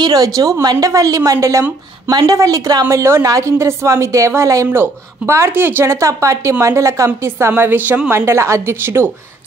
ఈరోజు మండవల్లి మండలం మండవల్లి గ్రామంలో నాగేంద్రస్వామి దేవాలయంలో భారతీయ జనతా పార్టీ మండల కమిటీ సమావేశం మండల అధ్యక్షుడు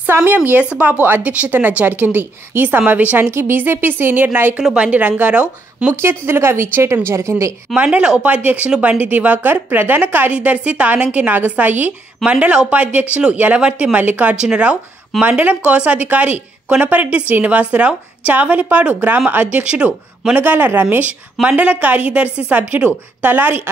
సమయం యేసుబాబు అధ్యక్షతన జరిగింది. ఈ సమావేశానికి బీజేపీ సీనియర్ నాయకులు బండి రంగారావు ముఖ్య అతిథులుగా విచ్చేయటం జరిగింది. మండల ఉపాధ్యక్షులు బండి దివాకర్ ప్రధాన కార్యదర్శి తానంకి నాగసాయి మండల ఉపాధ్యక్షులు యలవర్తి మల్లికార్జునరావు మండలం కోశాధికారి కొనపరెడ్డి శ్రీనివాసరావు చావలిపాడు గ్రామ అధ్యక్షుడు మునగాల రమేష్ మండల కార్యదర్శి సభ్యుడు తలారి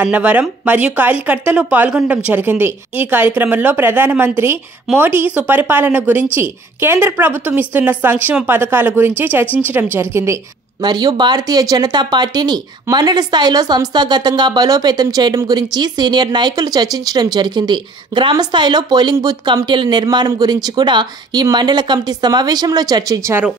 అన్నవరం మరియు కార్యకర్తలు పాల్గొనడం జరిగింది. ఈ కార్యక్రమంలో ప్రధానమంత్రి మోడీ సుపరిపాలన గురించి కేంద్ర ప్రభుత్వం ఇస్తున్న సంక్షేమ పథకాల గురించి చర్చించడం జరిగింది. మరియు భారతీయ జనతా పార్టీని మండల స్థాయిలో సంస్థాగతంగా బలోపేతం చేయడం గురించి సీనియర్ నాయకులు చర్చించడం జరిగింది. గ్రామ స్థాయిలో పోలింగ్ బూత్ కమిటీల నిర్మాణం గురించి కూడా ఈ మండల కమిటీ సమావేశంలో చర్చించారు.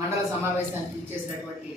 మండల సమావేశానికి ఇచ్చేసినటువంటి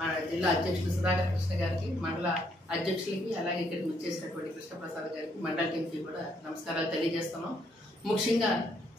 మన జిల్లా అధ్యక్షులు సుధాకర్ కృష్ణ గారికి మండల అధ్యక్షులకి అలాగే ఇక్కడికి వచ్చేసినటువంటి కృష్ణప్రసాద్ గారికి మండల టీంకి కూడా నమస్కారాలు తెలియజేస్తున్నాం. ముఖ్యంగా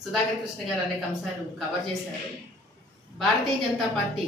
సుధాకర్ కృష్ణ గారు అనేక అంశాలు కవర్ చేశారు. భారతీయ జనతా పార్టీ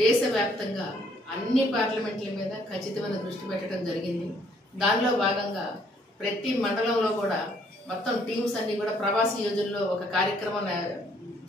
దేశవ్యాప్తంగా అన్ని పార్లమెంట్ల మీద ఖచ్చితమైన దృష్టి పెట్టడం జరిగింది. దానిలో భాగంగా ప్రతి మండలంలో కూడా మొత్తం టీమ్స్ అన్ని కూడా ప్రవాసీ యోజనలో ఒక కార్యక్రమం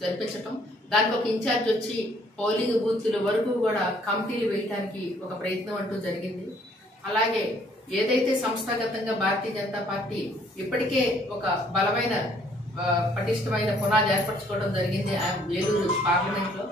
జరిపించటం. దానికి ఒక ఇన్ఛార్జ్ వచ్చి పోలింగ్ బూత్ల వరకు కూడా కమిటీలు వేయటానికి ఒక ప్రయత్నం అంటూ జరిగింది. అలాగే ఏదైతే సంస్థాగతంగా భారతీయ జనతా పార్టీ ఇప్పటికే ఒక బలమైన పటిష్టమైన పునాది ఏర్పరచుకోవడం జరిగింది ఆ ఏలూరు పార్లమెంట్లో.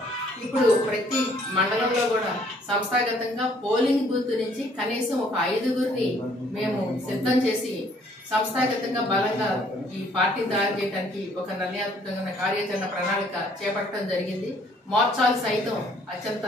ఇప్పుడు ప్రతి మండలంలో కూడా సంస్థాగతంగా పోలింగ్ బూత్ నుంచి కనీసం ఒక ఐదుగురిని మేము సిద్ధం చేసి సంస్థాగతంగా బలంగా ఈ పార్టీ దారి చేయడానికి ఒక నిర్ణయాత్మకమైన కార్యాచరణ ప్రణాళిక చేపట్టడం జరిగింది. మోర్చాలు సైతం అత్యంత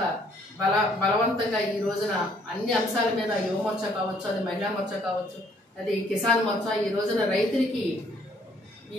బల బలవంతంగా ఈ రోజున అన్ని అంశాల మీద యువ మోర్చా కావచ్చు అది మహిళా మోర్చా కావచ్చు అది కిసాన్ మోర్చా ఈ రోజున రైతులకి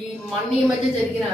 ఈ మొన్న ఈ మధ్య జరిగిన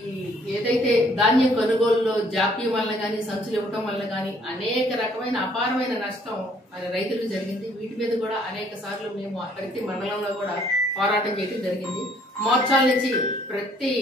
ఈ ఏదైతే ధాన్యం కొనుగోలులో జాప్యం వల్ల కానీ సంచులు ఇవ్వటం వల్ల కానీ అనేక రకమైన అపారమైన నష్టం అది రైతులకు జరిగింది. వీటి మీద కూడా అనేక సార్లు మేము ప్రతి మండలంలో కూడా పోరాటం చేయడం జరిగింది. మోర్చాల నుంచి ప్రతి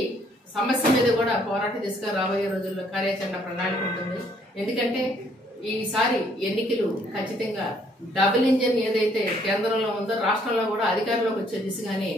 సమస్య మీద కూడా పోరాటం దిశగా రాబోయే రోజుల్లో కార్యాచరణ ప్రణాళిక ఉంటుంది. ఎందుకంటే ఈసారి ఎన్నికలు ఖచ్చితంగా డబుల్ ఇంజన్ ఏదైతే కేంద్రంలో ఉందో రాష్ట్రంలో కూడా అధికారంలోకి వచ్చే దిశగానే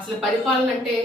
అసలు పరిపాలన అంటే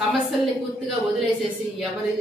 సమస్యల్ని పూర్తిగా వదిలేసేసి ఎవరి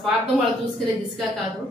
స్వార్థం వాళ్ళు చూసుకునే దిశగా కాదు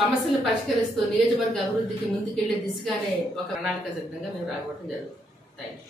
సమస్యలను పరిష్కరిస్తూ నియోజకవర్గ అభివృద్ధికి ముందుకెళ్ళే దిశగానే ఒక ప్రణాళిక సిద్ధంగా మేము రాబోవడం జరుగుతుంది. థ్యాంక్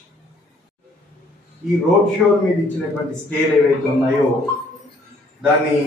ఈ రోడ్ షో మీద ఇచ్చినటువంటి స్కేల్ ఏవైతే ఉన్నాయో దాన్ని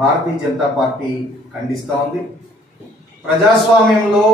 భారతీయ జనతా పార్టీ ఖండిస్తూ ఉంది. ప్రజాస్వామ్యంలో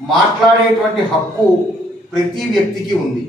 మాట్లాడేటువంటి హక్కు ప్రతి వ్యక్తికి ఉంది.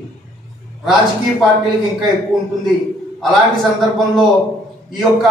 రాజకీయ పార్టీలకు ఇంకా ఎక్కువ ఉంటుంది. అలాంటి సందర్భంలో ఈ యొక్క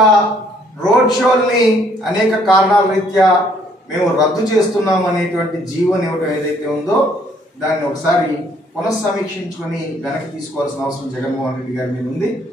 రోడ్ షోల్ని అనేక కారణాల రీత్యా మేము రద్దు చేస్తున్నాం అనేటువంటి జీవోని ఇవ్వడం ఏదైతే ఉందో దాన్ని ఒకసారి పునఃసమీక్షించుకొని వెనక్కి తీసుకోవాల్సిన అవసరం జగన్మోహన్ రెడ్డి గారి మీద ఉంది.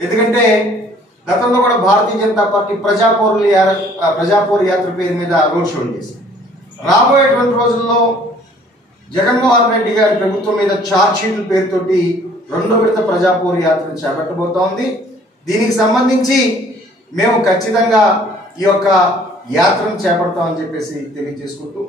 ఎందుకంటే గతంలో కూడా భారతీయ జనతా పార్టీ ప్రజాపౌరుల యా- ప్రజాపౌర యాత్ర పేరు మీద రోడ్ షోలు చేసింది. రాబోయేటువంటి రోజుల్లో జగన్మోహన్ రెడ్డి గారి ప్రభుత్వం మీద ఛార్జ్షీట్ల పేరుతోటి రెండో విడత ప్రజాపౌర యాత్ర చేపట్టబోతోంది. దీనికి సంబంధించి మేము ఖచ్చితంగా ఈ యొక్క యాత్రను చేపడతామని చెప్పేసి తెలియజేసుకుంటూ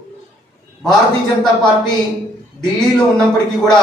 భారతీయ జనతా పార్టీ ఢిల్లీలో ఉన్నప్పటికీ కూడా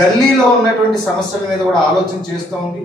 గల్లీలో ఉన్నటువంటి సమస్యల మీద కూడా ఆలోచన చేస్తూ ఉంది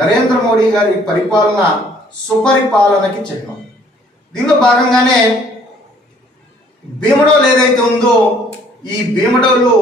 నరేంద్ర మోడీ గారి పరిపాలన సుపరిపాలనకి చిహ్నం. దీనిలో భాగంగానే భీముడో లేదా ఈ భీమడోలు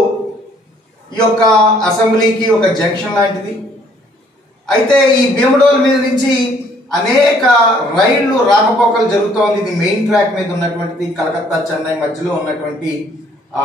ఈ యొక్క అసెంబ్లీకి ఒక జంక్షన్ లాంటిది. అయితే ఈ భీమడోల్ మీద నుంచి అనేక రైళ్ళు రాకపోకలు జరుగుతోంది. ఇది మెయిన్ ట్రాక్ మీద ఉన్నటువంటిది కలకత్తా చెన్నై మధ్యలో ఉన్నటువంటి ఆ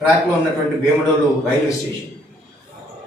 ట్రాక్లో ఉన్నటువంటి భీమడోలు రైల్వే స్టేషన్.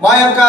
మా యొక్క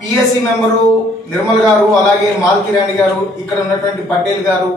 పిఎస్సి మెంబరు నిర్మల్ గారు అలాగే మాల్కిరాణి గారు ఇక్కడ ఉన్నటువంటి పటేల్ గారు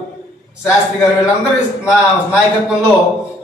శాస్త్రి గారు వీళ్ళందరి నా నాయకత్వంలో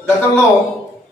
గతంలో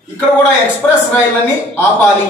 ఇక్కడ కూడా ఎక్స్ప్రెస్ రైళ్ళని ఆపాలి.